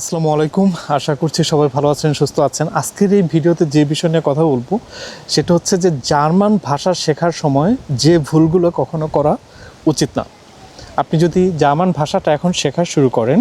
আসসালামু আলাইকুম। আশা করছি সবাই ভালো আছেন, সুস্থ আছেন। আজকের এই ভিডিওতে যে বিষয় নিয়ে কথা বলব, সেটা হচ্ছে যে জার্মান ভাষা শেখার সময় যে ভুলগুলো কখনো করা উচিত না। আপনি যদি জার্মান ভাষাটা এখন শেখা শুরু করেন,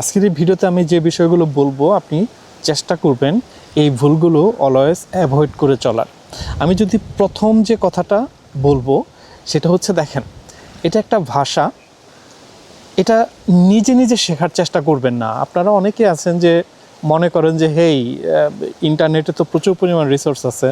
আজকের এই ভিডিওতে আমি যে বিষয়গুলো বলব, আপনি চেষ্টা করবেন এই ভুলগুলো অলওয়েজ অ্যাভয়েড করে চলার। আমি যদি প্রথম যে কথাটা বলব, সেটা হচ্ছে দেখেন, এটা একটা ভাষা এটা নিজে নিজে শেখার চেষ্টা করবেন না। আপনারা অনেকে আছেন যে মনে করেন যে, হেই ইন্টারনেটে তো প্রচুর পরিমাণ রিসোর্স আছে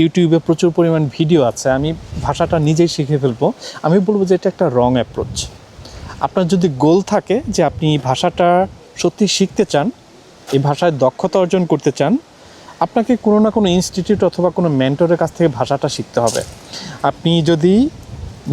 ইউটিউবে প্রচুর পরিমাণ ভিডিও আছে, আমি ভাষাটা নিজেই শিখে ফেলব। আমি বলব যে, এটা একটা রং অ্যাপ্রোচ আপনার যদি গোল থাকে যে, আপনি ভাষাটা সত্যি শিখতে চান, এই ভাষায় দক্ষতা অর্জন করতে চান, আপনাকে কোনো না কোনো ইনস্টিটিউট অথবা কোনো মেন্টরের কাছ থেকে ভাষাটা শিখতে হবে। আপনি যদি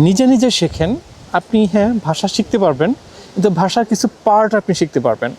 নিজে নিজে শেখেন আপনি হ্যাঁ ভাষা শিখতে পারবেন, কিন্তু ভাষার কিছু পার্ট আপনি শিখতে পারবেন।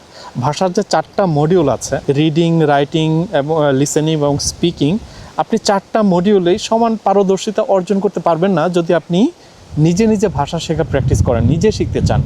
ভাষার যে চারটা মডিউল আছে রিডিং রাইটিং এবং লিসেনিং এবং স্পিকিং আপনি চারটা মডিউলেই সমান পারদর্শিতা অর্জন করতে পারবেন না যদি আপনি নিজে নিজে ভাষা শেখা প্র্যাকটিস করেন, নিজে শিখতে চান।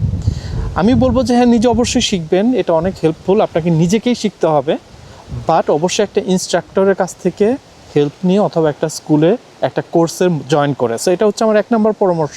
আমি বলব যে হ্যাঁ নিজে অবশ্যই শিখবেন, এটা অনেক হেল্পফুল আপনাকে নিজেকেই শিখতে হবে বাট অবশ্যই একটা ইনস্ট্রাক্টরের কাছ থেকে হেল্প নিয়ে অথবা একটা স্কুলে একটা কোর্সে জয়েন করে। সো এটা হচ্ছে আমার এক নম্বর পরামর্শ।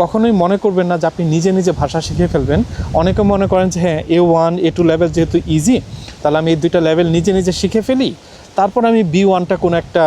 কখনোই মনে করবেন না যে আপনি নিজে নিজে ভাষা শিখে ফেলবেন। অনেকে মনে করেন যে হ্যাঁ A one A two level যেহেতু ইজি তাহলে আমি এই দুইটা লেভেল নিজে নিজে শিখে ফেলি। তারপর আমি বি ওয়ানটা কোনো একটা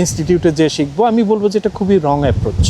ইনস্টিটিউটে যেয়ে শিখব। আমি বলব যে, এটা খুবই রং অ্যাপ্রোচ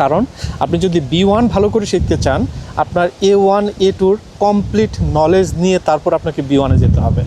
কারণ আপনি যদি বি ওয়ান ভালো করে শিখতে চান, আপনার এ ওয়ান এ টুর কমপ্লিট নলেজ নিয়ে তারপর আপনাকে বি ওয়ানে যেতে হবে।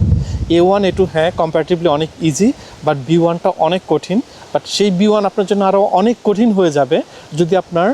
এ ওয়ান এ টু হ্যাঁ কম্পারেটিভলি অনেক ইজি বাট বি ওয়ানটা অনেক কঠিন। বাট সেই বি ওয়ান আপনার জন্য আরও অনেক কঠিন হয়ে যাবে যদি আপনার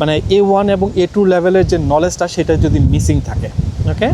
মানে এ ওয়ান এবং এ টু লেভেলের যে নলেজটা সেটা যদি মিসিং থাকে। ওকে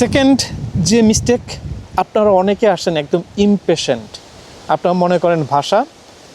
সেকেন্ড যে মিস্টেক আপনারা অনেকে আসেন একদম ইমপেশেন্ট আপনারা মনে করেন ভাষা,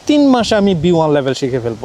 তিন মাসে আমি বি ওয়ান লেভেল শিখে ফেলব।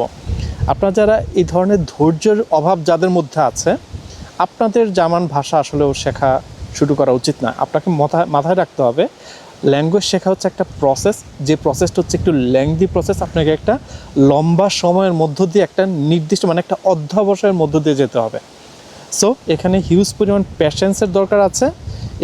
আপনারা যারা এই ধরনের ধৈর্যের অভাব যাদের মধ্যে আছে, আপনাদের জার্মান ভাষা আসলেও শেখা শুরু করা উচিত না। আপনাকে মাথায় মাথায় রাখতে হবে ল্যাঙ্গুয়েজ শেখা হচ্ছে একটা প্রসেস যে প্রসেসটা হচ্ছে একটু ল্যাংদি প্রসেস আপনাকে একটা লম্বা সময়ের মধ্য দিয়ে একটা নির্দিষ্ট মানে একটা অধ্যাবসায়ের মধ্য দিয়ে যেতে হবে। সো এখানে হিউজ পরিমাণ প্যাশেন্সের দরকার আছে,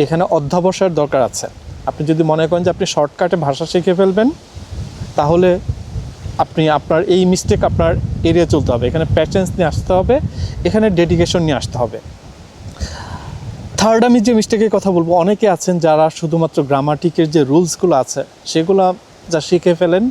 এখানে অধ্যাবসায়ের দরকার আছে। আপনি যদি মনে করেন যে আপনি শর্টকাটে ভাষা শিখে ফেলবেন, তাহলে আপনি, আপনার এই মিস্টেক আপনার এড়িয়ে চলতে হবে। এখানে প্যাশেন্স নিয়ে আসতে হবে, এখানে ডেডিকেশন নিয়ে আসতে হবে। থার্ড আমি যে মিস্টেকের কথা বলব, অনেকে আছেন যারা শুধুমাত্র গ্রামাটিকের যে রুলসগুলো আছে, সেগুলো যা শিখে ফেলেন,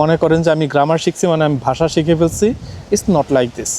মনে করেন যে আমি গ্রামার শিখছি মানে আমি ভাষা শিখে ফেলছি ইটস নট লাইক দিস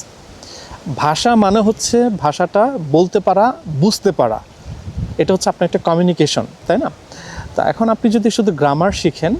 ভাষা মানে হচ্ছে ভাষাটা বলতে পারা, বুঝতে পারা। এটা হচ্ছে আপনার একটা কমিউনিকেশন তাই না? তা এখন আপনি যদি শুধু গ্রামার শিখেন,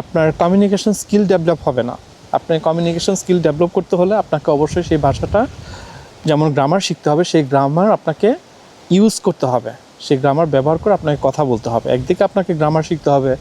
আপনার কমিউনিকেশন স্কিল ডেভেলপ হবে না। আপনার কমিউনিকেশন স্কিল ডেভেলপ করতে হলে আপনাকে অবশ্যই সেই ভাষাটা, যেমন গ্রামার শিখতে হবে, সেই গ্রামার আপনাকে ইউজ করতে হবে। সেই গ্রামার ব্যবহার করে আপনাকে কথা বলতে হবে। একদিকে আপনাকে গ্রামার শিখতে হবে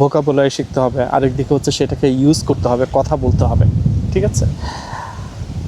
ভোকাবুলারি শিখতে হবে, আরেকদিকে হচ্ছে সেটাকে ইউজ করতে হবে, কথা বলতে হবে। ঠিক আছে?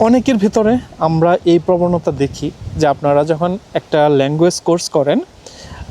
অনেকের ভেতরে আমরা এই প্রবণতা দেখি যে আপনারা যখন একটা ল্যাঙ্গুয়েজ কোর্স করেন,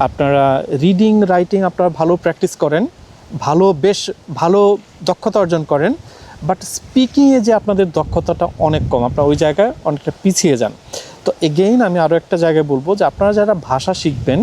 আপনারা রিডিং রাইটিং আপনারা ভালো প্র্যাকটিস করেন, ভালো বেশ ভালো দক্ষতা অর্জন করেন বাট স্পিকিংয়ে যে আপনাদের দক্ষতাটা অনেক কম, আপনারা ওই জায়গায় অনেকটা পিছিয়ে যান। তো এগেইন আমি আরও একটা জায়গায় বলব যে আপনারা যারা ভাষা শিখবেন,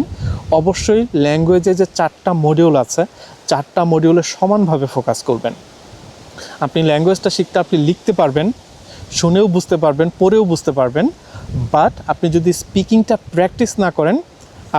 অবশ্যই ল্যাঙ্গুয়েজে যে চারটা মডিউল আছে, চারটা মডিউলে সমানভাবে ফোকাস করবেন। আপনি ল্যাঙ্গুয়েজটা শিখতে আপনি লিখতে পারবেন, শুনেও বুঝতে পারবেন, পড়েও বুঝতে পারবেন বাট আপনি যদি স্পিকিংটা প্র্যাকটিস না করেন,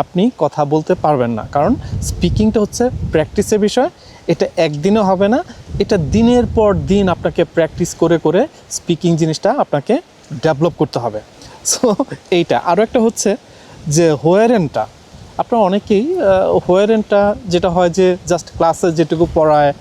আপনি কথা বলতে পারবেন না। কারণ স্পিকিংটা হচ্ছে প্র্যাকটিসের বিষয়, এটা একদিনও হবে না, এটা দিনের পর দিন আপনাকে প্র্যাকটিস করে করে স্পিকিং জিনিসটা আপনাকে ডেভেলপ করতে হবে। সো এইটা। আরও একটা হচ্ছে যে হোয়ারেনটা আপনারা অনেকেই হোয়ারেনটা যেটা হয় যে জাস্ট ক্লাসে যেটুকু পড়ায়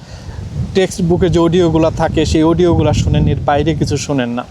টেক্সট বুকে যে অডিওগুলো থাকে, সেই অডিওগুলো শোনেন, এর বাইরে কিছু শোনেন না।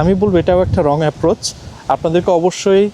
আমি বলব এটাও একটা রং অ্যাপ্রোচ আপনাদেরকে অবশ্যই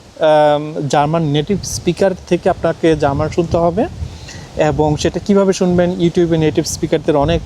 জার্মান নেটিভ স্পিকার থেকে আপনাকে জার্মান শুনতে হবে এবং সেটা কীভাবে শুনবেন ইউটিউবে নেটিভ স্পিকারদের অনেক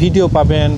ভিডিও পাবেন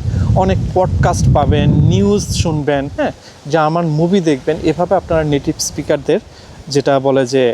অনেক পডকাস্ট পাবেন নিউজ শুনবেন হ্যাঁ জার্মান মুভি দেখবেন, এভাবে আপনারা নেটিভ স্পিকারদের যেটা বলে যে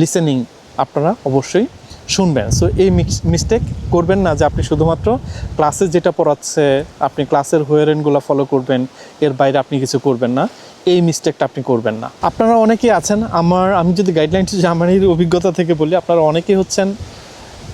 লিসেনিং আপনারা অবশ্যই শুনবেন। সো এই মিস্টেক করবেন না যে আপনি শুধুমাত্র ক্লাসে যেটা পড়াচ্ছে, আপনি ক্লাসের হোয়ারেনগুলো ফলো করবেন, এর বাইরে আপনি কিছু করবেন না, এই মিস্টেকটা আপনি করবেন না। আপনারা অনেকেই আছেন, আমার, আমি যদি গাইডলাইন আমার অভিজ্ঞতা থেকে বলি, আপনারা অনেকেই হচ্ছেন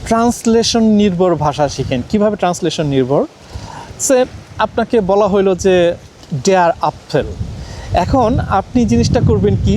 ট্রান্সলেশন নির্ভর ভাষা শিখেন। কীভাবে ট্রান্সলেশন নির্ভর? সে আপনাকে বলা হলো যে ডেয়ার আপেল এখন আপনি জিনিসটা করবেন কি?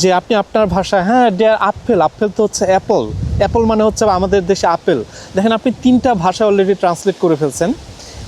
যে আপনি আপনার ভাষায় হ্যাঁ ডেয়ার আপেল আপেল তো হচ্ছে অ্যাপল অ্যাপল মানে হচ্ছে আমাদের দেশে আপেল। দেখেন আপনি তিনটা ভাষা অলরেডি ট্রান্সলেট করে ফেলছেন।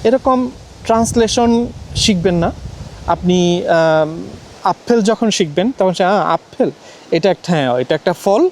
এরকম ট্রান্সলেশন শিখবেন না। আপনি আপেল যখন শিখবেন, তখন সে হ্যাঁ আপেল। এটা একটা হ্যাঁ এটা একটা ফল।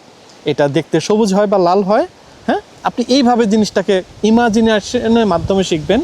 এটা দেখতে সবুজ হয় বা লাল হয়। হ্যাঁ? আপনি এইভাবে জিনিসটাকে ইমাজিনেশনের মাধ্যমে শিখবেন।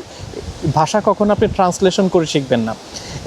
ভাষা কখনো আপনি ট্রান্সলেশন করে শিখবেন না।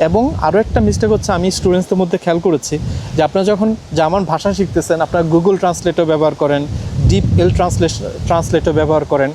এবং আরও একটা মিস্টেক হচ্ছে, আমি স্টুডেন্টসদের মধ্যে খেয়াল করেছি যে আপনারা যখন জার্মান ভাষা শিখতেছেন, আপনারা গুগল ট্রান্সলেটর ব্যবহার করেন ডিপ এল ট্রান্সলেশন ট্রান্সলেটর ব্যবহার করেন,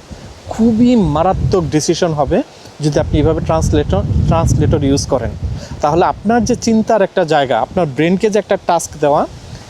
খুবই মারাত্মক ডিসিশন হবে যদি আপনি এভাবে ট্রান্সলেটর ট্রান্সলেটর ইউজ করেন। তাহলে আপনার যে চিন্তার একটা জায়গা, আপনার ব্রেনকে যে একটা টাস্ক দেওয়া,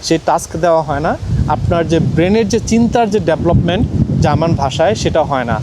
সেই টাস্ক দেওয়া হয় না। আপনার যে ব্রেনের যে চিন্তার যে ডেভেলপমেন্ট জার্মান ভাষায়, সেটা হয় না।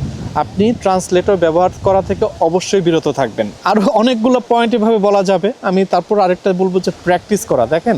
আপনি ট্রান্সলেটর ব্যবহার করা থেকে অবশ্যই বিরত থাকবেন। আরও অনেকগুলো পয়েন্ট এভাবে বলা যাবে, আমি তারপর আরেকটা বলব যে প্র্যাকটিস করা। দেখেন,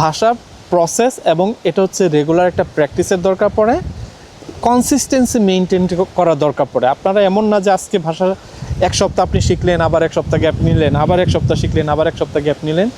ভাষা প্রসেস এবং এটা হচ্ছে রেগুলার একটা প্র্যাকটিসের দরকার পড়ে কনসিস্টেন্সি মেনটেন করা দরকার পড়ে। আপনারা এমন না যে আজকে ভাষা এক সপ্তাহ আপনি শিখলেন, আবার এক সপ্তাহ গ্যাপ নিলেন, আবার এক সপ্তাহ শিখলেন, আবার এক সপ্তাহ গ্যাপ নিলেন।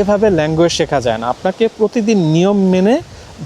এভাবে ল্যাঙ্গুয়েজ শেখা যায় না। আপনাকে প্রতিদিন নিয়ম মেনে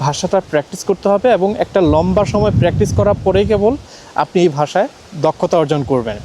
ভাষাটা প্র্যাকটিস করতে হবে এবং একটা লম্বা সময় প্র্যাকটিস করার পরেই কেবল আপনি এই ভাষায় দক্ষতা অর্জন করবেন।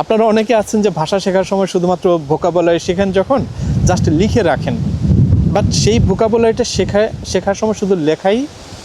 আপনারা অনেকে আছেন যে ভাষা শেখার সময় শুধুমাত্র ভোকাবুলারি শেখেন যখন জাস্ট লিখে রাখেন। বাট সেই ভোকাবুলারিটা শেখায়, শেখার সময় শুধু লেখাই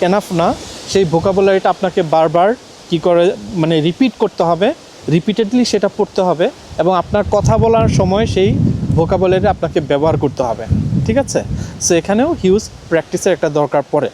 এনাফ না, সেই ভোকাবুলারিটা আপনাকে বারবার কি করে মানে রিপিট করতে হবে রিপিটেডলি সেটা পড়তে হবে এবং আপনার কথা বলার সময় সেই ভোকাবুলারি আপনাকে ব্যবহার করতে হবে। ঠিক আছে? সো এখানেও হিউজ প্র্যাকটিসের একটা দরকার পড়ে।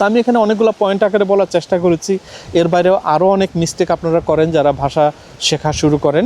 তা আমি এখানে অনেকগুলো পয়েন্ট আকারে বলার চেষ্টা করেছি। এর বাইরেও আরও অনেক মিস্টেক আপনারা করেন যারা ভাষা শেখা শুরু করেন।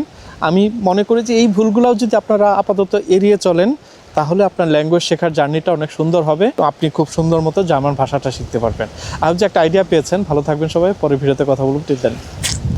আমি মনে করি যে এই ভুলগুলোও যদি আপনারা আপাতত এড়িয়ে চলেন, তাহলে আপনার ল্যাঙ্গুয়েজ শেখার জার্নিটা অনেক সুন্দর হবে। তো আপনি খুব সুন্দর মতো জার্মান ভাষাটা শিখতে পারবেন। আর যে একটা আইডিয়া পেয়েছেন। ভালো থাকবেন সবাই। পরে ভিডিওতে কথা বলুন টিল দেন।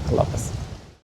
আল্লাহ হাফেজ।